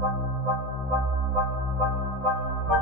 Thank you.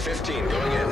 15 going in.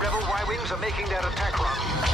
Rebel Y-Wings are making their attack run.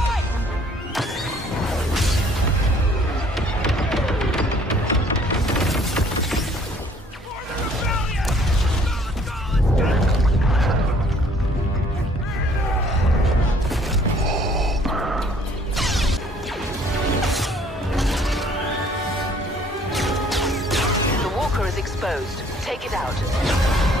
Exposed. Take it out.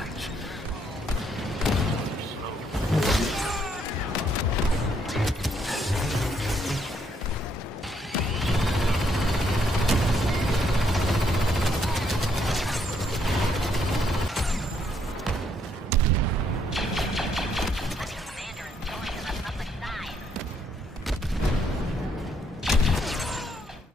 much.